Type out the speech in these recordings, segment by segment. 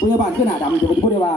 ผู้ใหญ่บ้านขึ้นหน้าดำจะเป็นผู้ใดว่า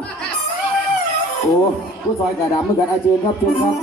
โอ้ผู้ซอยกระดำเหมือนกันอาเชิญครับเชิญครับ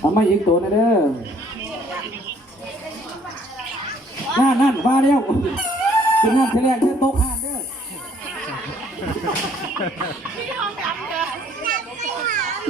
เอาไม่ยิงตัวนะเด้อนั่นนั่นว่าแล้วเป็นนั่นเทแรกเด้อโต๊ะอ่านเด้อ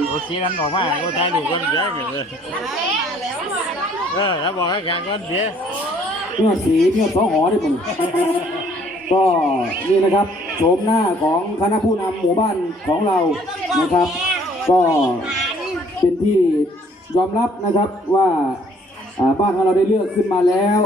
โอเคนั้นบอกว่าก็ได้ดูคนเดียวเลยเออแล้วบอกให้แข่งคนเดียว เมื่อสีเมื่อสองหอได้ผมก็นี่นะครับโฉมหน้าของคณะผู้นำหมู่บ้านของเรานะครับ ก็เป็นที่ยอมรับนะครับว่าอ่าบ้านของเราได้เลือกขึ้นมาแล้ว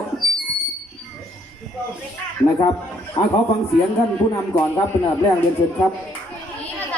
นะครับอาขอฟังเสียงท่านผู้นำก่อนครับเป็นอันดับแรกเรียนเชิญครับ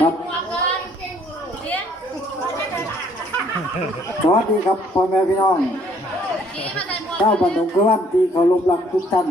ครับ สวัสดีครับพ่อแม่พี่น้องเจ้าบันดงกวันที่เขาลมรักทุกท่าน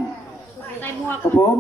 กับผม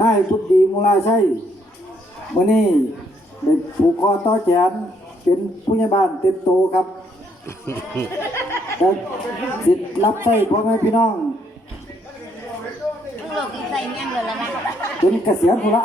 นายพุทธดีมูลาชัยวันนี้ได้ผูกคอต่อแขนเป็นผู้ใหญ่บ้านเต็มโตครับและสิทธิ์รับใช้พ่อแม่พี่น้องลกใส่เงี้ยเลยแล้วนะจนเกษียณพุ่นละ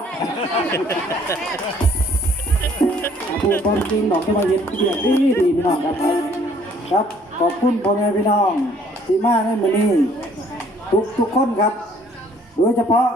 ผู้ความจริงดอกที่ว่าเห็นเกียรติดีดีพี่น้องครับครับขอบคุณพ่อแม่พี่น้องที่มาในมื้อนี้ทุกทุกคนครับ โดยเฉพาะ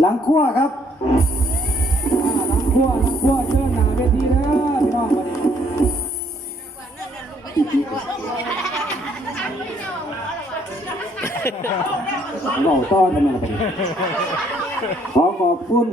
หลังครัวครับหลังขั้วหลังขั้วเชิญหน้าเวทีแล้วพี่น้องวันนี้เราต้อนกันมาเป็นขอขอบคุณ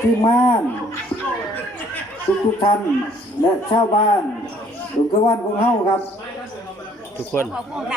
ที่ม่าน ทุกทุกๆท่านและชาวบ้านหลวงกระวันของเฮาครับ ทุกคน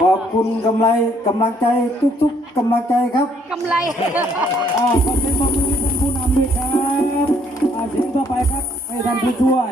ขอบคุณกำไรกำลังใจทุกๆกำลังใจครับกำไรอ่าขอเสียงปรบมือให้ท่านผู้นำด้วยครับอ่าเสียงต่อไปครับให้ท่านผู้ช่วย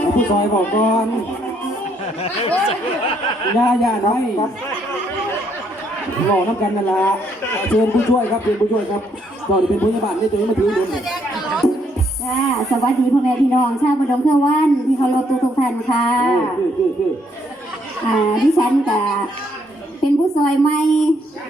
เอาผู้ซอยบอกก่อนย่าย่าน้อยหล่อน้ำกันนั่นละเชิญผู้ช่วยครับเชิญผู้ช่วยครับก่อนจะเป็นผู้ใหญ่บ้านได้ตัวนี้มาถือเดิน ค่ะ สวัสดีพ่อแม่พี่น้องชาวบดงเครื่องวันที่เคารพทุกทุกๆท่านค่ะคือคือคืออ่าดิฉันกับเป็นผู้ซอยใหม่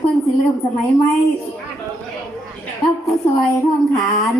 เพิ่งสิเริ่มสมัยใหม่แล้วผู้ซอยท่องขาน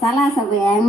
สาราแสวง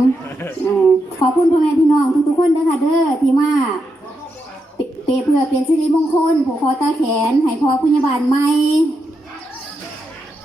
อืมขอบคุณพ่อแม่พี่น้องทุกๆคนเด้อค่ะเด้อที่มาเปเปเพื่อเป็นสิริมงคลผูกคอตาแขนให้พอผู้ใหญ่บ้านใหม่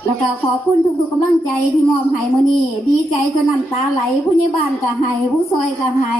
แล้วก็ขอบคุณทุกๆกำลังใจที่มอบให้มื้อนี้ดีใจจนน้ำตาไหล ผู้ใหญ่บ้านก็ให้ผู้ซอยก็ให้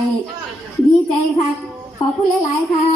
ดีใจค่ะ ขอบคุณหลายๆค่ะ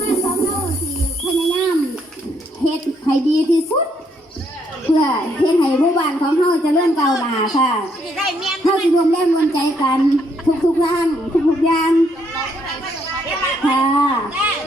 มาสองเฮาที่พยายามเฮ็ดให้ดีที่สุด เพื่อเฮ็ดให้หมู่บ้านของเฮาเจริญก้าวหน้าค่ะเฮาสิรวมแรงรวมใจกันทุกๆร่างทุกๆอย่างค่ะ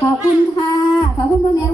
ขอบคุณค่ะ ขอบคุณพ่อแม่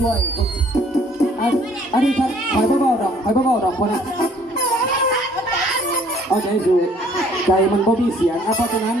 ช่วยอันอันนี้ท่านคอยเบาๆดอกคอยเบาๆดอกคนนะเอาใจสู่ใจมันก็มีเสียงเพราะฉะนั้น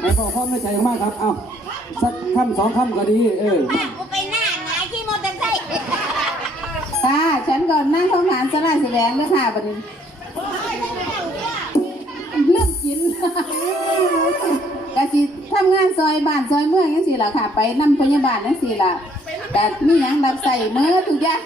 ให้บอกความในใจมากครับ เอาสักคำสองคำก็ดี เออไปหน้าหายขี่มอเตอร์ไซค์ค่ะ ฉันก่อนนั่งท้องฐานสลายแดงด้วยค่ะบัดนี้เรื่องกินกะสิทำงานซอยบ้านซอยเมืองยังสิล่ะค่ะ ไปนำพยาบาลยังสิล่ะ แต่มีหยังรับใส่เมื่อทุกอย่าง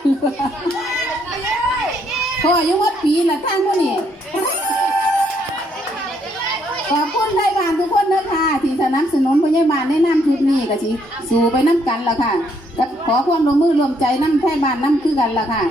พออายุวัดปีละทางพวกนี้ขอบคุณไทยบานทุกคนนะคะที่สนับสนุนพยาบาลในน้ำชุดนี้ก็สิสู่ไปน้ำกันละค่ะก็ขอความร่วมมือร่วมใจน้ำไทยบ้านน้ำคือกันละค่ะ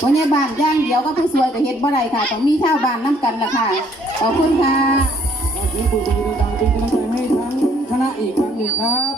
พยาบาลย่างเดียวก็ผู้สวยก็เฮ็ดบ่ได้ค่ะต้องมีชาวบานน้ำกันละค่ะขอบคุณค่ะขอเสียงปรบมือดังเป็นกำลังใจให้ทั้งคณะอีกครั้งหนึ่งครับ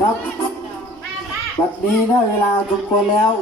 ครับ บัดนี้ได้เวลาทุกคนแล้ว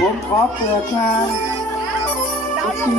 ผมขอเปิดงานปี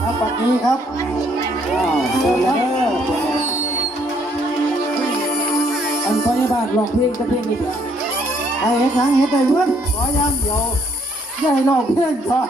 ครับบัดนี้ครับอ้าวเปิดแล้วอันพยาบาลร้องเพลงจะเพลงนี้เหรอไอ้เฮ็ดหยังเฮ็ดได้เพื่อนขอย่างเดียวให้ร้องเพลงซะ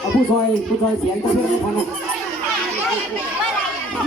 เอาผู้ซอยผู้ซอยเสียงจะเพลงให้พันนะ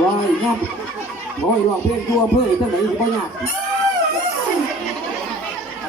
วายงับโอ้ยร้องเพลงทั่วอำเพื่อตั้งไหนสิบ่ยาก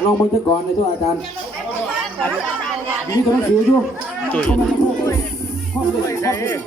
ลองมือเถอะก่อนในตัวอาจารย์มีตัวหนังสืออยู่ตู้ข้อมันข้อข้อเลยข้อเลย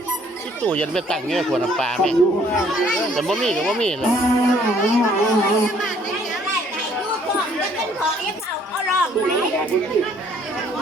ที่ตู้เย็นไปตั้งอยู่ในขวดน้ำปลาข้อแม่อยู่แต่บ่มีก็บ่มีหรอก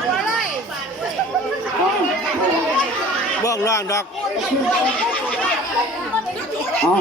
ได้ไก่ยูทองจะเป็นของเอฟเอาเอาลองไหนบ่องร้องดอกเอา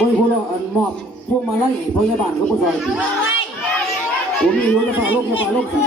มึงพูดแล้วอันมอบพวกมาไล่พยาบาลเขาผู้ซอยผมมีรู้จะฝ่าโลกจะฝ่าโลกสิ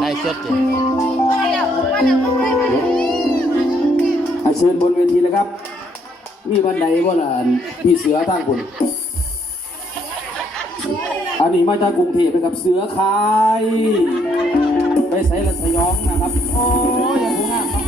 ได้สดอยู่อา เชิญบนเวทีเลยครับ มีวันไหนว่าล่ะพี่เสือทางคุณอันนี้มาจากกรุงเทพนะครับเสือคายไปใส่ละสยองนะครับ โอ้ยยังคงงามครับ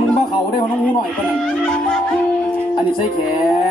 มึงบ้าเขาได้ขอน้องหูหน่อยปะนั่นอันนี้ใส่แข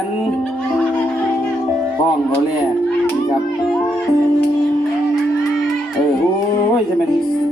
นป้องเขาแรกนี่ครับ เออ โอ้ยจะเป็น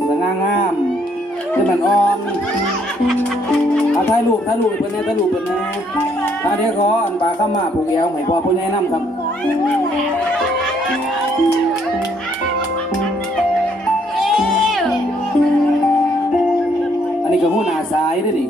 สง่างาม จะเป็นอ่อนเอาถ่ายรูปถ่ายรูปเป็นแน่ถ่ายรูปเป็นแน่ตาเดี๋ยวขออันปลาข้ามาผูกแอวให้พ่อผู้ใหญ่น้ำครับอันนี้ก็หัวหน้าสายเด้วยดิ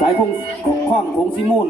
สายคงข้องคงซิมุน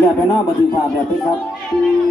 อย่าไปนอกบันทึกภาพแบบนี้ครับ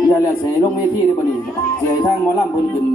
อย่าเหลือเสียลงเวทีได้บ่นี่เสียทางหมอลำเพิ่นขึ้น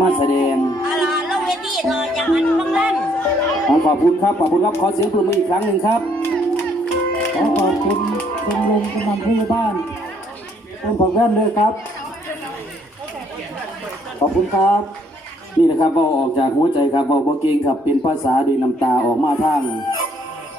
มาแสดงเอาล่ะลงเวทีรออย่างนั้นต้องเล่นขอบคุณครับขอบคุณครับขอเสียงปรบมืออีกครั้งหนึ่งครับขอขอบคุณชมรมกำนันผู้ใหญ่บ้านต้นผักแว่นเลยครับ ขอบคุณครับ นี่นะครับเบาออกจากหัวใจครับเบาบ่เก่งครับเป็นภาษาด้วยน้ำตาออกมาทาง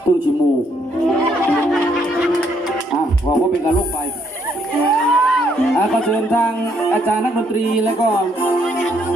ตึ้งชิมูกอะ บอกว่าเป็นการลุกไปอะก็เชิญทางอาจารย์นักดนตรีและก็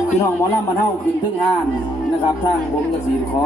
พี่น้องหมอลำมาเท่าขึ้นทึ่งห้านนะครับทางผมกสีขอ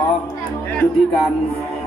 ยุติการ